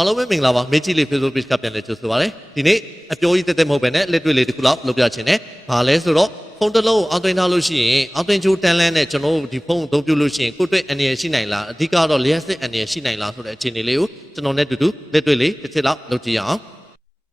အားလုံးပဲမင်္ဂလာပါမေကြီးလေး Facebook page ကပြန်လဲကြိုဆိုပါရစေဒီနေ့အပြောကြီးတက်တက်မဟုတ်ပဲနဲ့လက်တွေ့လေးတစ်ခုလောက်လုပ်ပြချင်တယ်ဘာလဲဆိုတော့ဖုန်းတစ်လုံးကိုအောက်သွင်းထားလို့ရှိရင်အောက်သွင်းချိုးတန်းလန်းနဲ့ကျွန်တော်တို့ဒီဖုန်းကိုအသုံးပြုလို့ရှိရင်ကိုယ့်အတွက်အန္တရာယ်ရှိနိုင်လားအဓိကတော့လျှက်စစ်အန္တရာယ်ရှိနိုင်လားဆိုတဲ့အခြေအနေလေးကိုကျွန်တော်နဲ့တူတူလက်တွေ့လေးတစ်ချက်လောက်လုပ်ကြည့်ရအောင်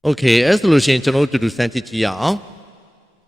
Okay အဲ့ဆိုလို့ရှိရင်ကျွန်တော်တို့တူတူစမ်းကြည့်ကြည့်ရအောင်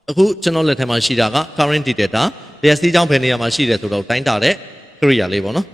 အခုကျွန်တော်လက်ထက်မှာရှိတာက current detector လျှက်စီးကြောင်းဘယ်နေရာမှာရှိတယ်ဆိုတော့တိုင်းတာတဲ့ area လေးပေါ့နော်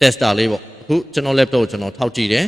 tester လေးပေါ့အခုကျွန်တော် laptop ကိုကျွန်တော်ထောက်ကြည့်တယ်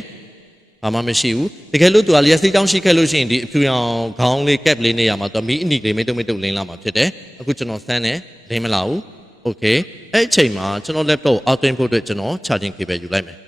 ဘာမှမရှိဘူးတကယ်လို့သူကလျှက်စီးကြောင်းရှိခဲ့လို့ရှိရင်ဒီအဖြူရောင်ခေါင်းလေး cap လေးနေရာမှာသူကမီးအနီလေးမိတုံမိတုံလင်းလာမှာဖြစ်တယ်အခုကျွန်တော်စမ်းတယ်လင်းမလာဘူး Okay အဲ့အချိန်မှာကျွန်တော် laptop ကိုအောက်သွင်းဖို့အတွက်ကျွန်တော် charging cable ယူလိုက်မယ်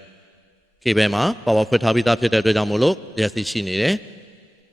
cable မှာ power ဖွင့်ထားပြီးသားဖြစ်တဲ့အတွက်ကြောင့်မို့လို့လျှက်စီးရှိနေတယ်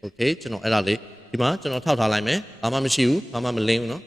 Okay ကျွန်တော်အဲ့ဒါလေးဒီမှာကျွန်တော်ထောက်ထားလိုက်မယ်ဘာမှမရှိဘူးဘာမှမလင်းဘူးเนาะ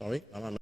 sorry ဘာမှမ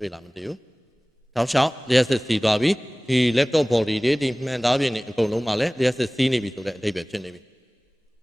တွေ့လားမသိဘူးတောက်လျှောက်လျှက်စစ်စီးသွားပြီ ဒီ laptop body တွေဒီမှန်သားပြင်တွေအကုန်လုံးမှာလည်းလျှက်စစ်စီးနေပြီဆိုတဲ့အဓိပ္ပာယ်ဖြစ်နေပြီ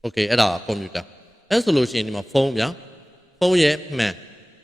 Okay အဲ့ဒါကကွန်ပျူတာအဲ့ဆိုလို့ရှိရင်ဒီမှာဖုန်းဗျာဖုန်းရဲ့မှန်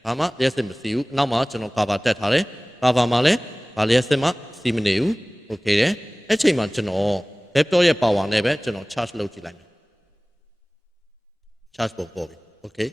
ဘာမှလျှက်စစ်မစီးဘူးနောက်မှာကျွန်တော် cover တက်ထားတယ် cover မှာလည်းဘာလျှက်စစ်မှစီးမနေဘူး Okay တယ်အဲ့ချိန်မှာကျွန်တော် laptop ရဲ့ power နဲ့ပဲကျွန်တော် charge လုပ်ကြည့်လိုက်မယ် charge ပုံပေါ်ပြီ okay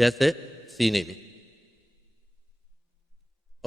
yes it စီးနေပြီ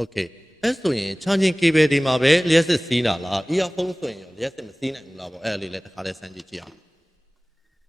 okay အဲ့ဆိုရင် charging cable ဒီမှာပဲလျှက်စစ်စီးတာလား earphone ဆိုရင်ရောလျှက်စစ်မစီးနိုင်ဘူးလားပေါ့အဲ့ဒါလေးလည်းတစ်ခါတည်းစမ်းကြည့်ကြည့်အောင်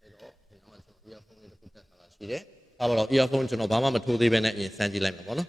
အဲ့တော့ဒီမှာကျွန်တော် earphone လေးတစ်ခုတက်ထားတာရှိတယ်ဒါပါတော့ earphone ကျွန်တော်ဘာမှမထိုးသေးဘဲနဲ့အရင်စမ်းကြည့်လိုက်မှာပေါ့နော်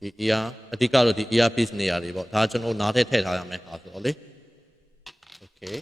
ဒီ ear အဓိကတော့ဒီ earpiece နေရာတွေပေါ့ဒါကျွန်တော်နားထဲထည့်ထားရမယ်ဟာဆိုတော့လေ okay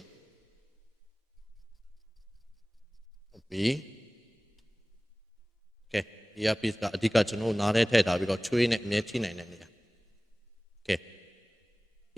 ဟုတ်ပြီကဲ earpiece ကအဓိကကျွန်တော်တို့နားထဲထည့်ထားပြီးတော့ချွေးနဲ့အမြဲထိနိုင်တဲ့နေရာကဲ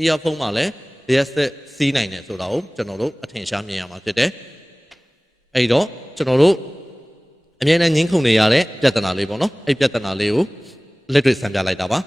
earphone မှာလည်း headset စီးနိုင်တယ်ဆိုတာကိုကျွန်တော်တို့အထင်ရှားမြင်ရမှာဖြစ်တယ်အဲ့တော့ကျွန်တော်တို့အမြဲတမ်းငင်းခုန်နေရတဲ့ပြဿနာလေးပေါ့နော်အဲ့ပြဿနာလေးကိုလက်တွေ့ဆန်းပြလိုက်တာပါ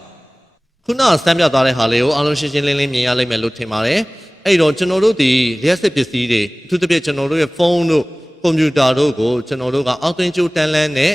ခုနကဆန်းပြသွားတဲ့ဟာလေးကိုအားလုံးရှင်းရှင်းလင်းလင်းမြင်ရလိမ့်မယ်လို့ထင်ပါတယ်အဲ့တော့ကျွန်တော်တို့ဒီ headset ပစ္စည်းတွေအထူးသဖြင့်ကျွန်တော်တို့ရဲ့ဖုန်းတို့ကွန်ပျူတာတို့ကိုကျွန်တော်တို့ကအောက်သွင်းကြိုးတန်းလန်းနဲ့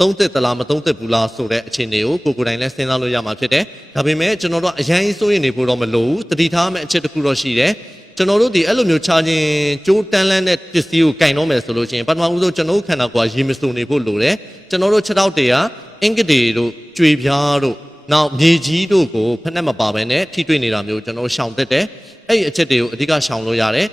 သုံးသက်သလားမသုံးသက်ဘူးလားဆိုတဲ့အခြေအနေကိုကိုကိုယ်တိုင်လည်းစဉ်းစားလို့ရမှာဖြစ်တယ်။ဒါပေမဲ့ကျွန်တော်တို့အရင်စိုးရင်နေဖို့တော့မလိုဘူး။တတိထားမဲ့အချက်တစ်ခုတော့ရှိတယ်။ကျွန်တော်တို့ဒီအဲ့လိုမျိုးချာခြင်းကြိုးတန်းလန်းတဲ့ပစ္စည်းကိုကင်တော့မယ်ဆိုလို့ရှိရင်ပထမဦးဆုံးကျွန်တော်တို့ခန္ဓာကိုယ်ကရေမစုံနေဖို့လိုတယ်။ကျွန်တော်တို့ခြေထောက်တွေကအင်္ဂတေတို့ကြွေပြားတို့နောက်မြေကြီးတို့ကိုဖက်နဲ့မပါဘဲနဲ့ထိတွေ့နေတာမျိုးကျွန်တော်တို့ရှောင်တတ်တယ်။ အဲ့ဒီအချက်တွေကိုအဓိကရှောင်လို့ရတယ်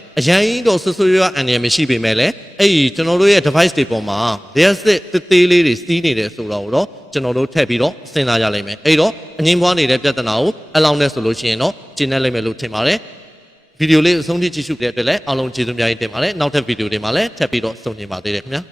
။အရင်တော့ဆွဆွရွားအန်ရမရှိပေမဲ့လည်းအဲ့ဒီကျွန်တော်တို့ရဲ့ device တွေပေါ်မှာ realistic သေးသေးလေးတွေစီးနေတယ်ဆိုတော့တော့ကျွန်တော်တို့ထည့်ပြီးတော့စဉ်းစားရလိမ့်မယ်အဲ့တော့အငင်းပွားနေတဲ့ပြဿနာကိုအလောင်းနဲ့ဆိုလို့ရှိရင်တော့ကျင်းနေလိမ့်မယ်လို့ထင်ပါတယ်ဗီဒီယိုလေးအဆုံးထိကြည့်ရှုတဲ့အတွက်လည်းအားလုံးကျေးဇူးများကြီးတင်ပါတယ်နောက်ထပ်ဗီဒီယိုတွေမှာလည်းထပ်ပြီးတော့စုံညင်ပါသေးတယ်ခင်ဗျာ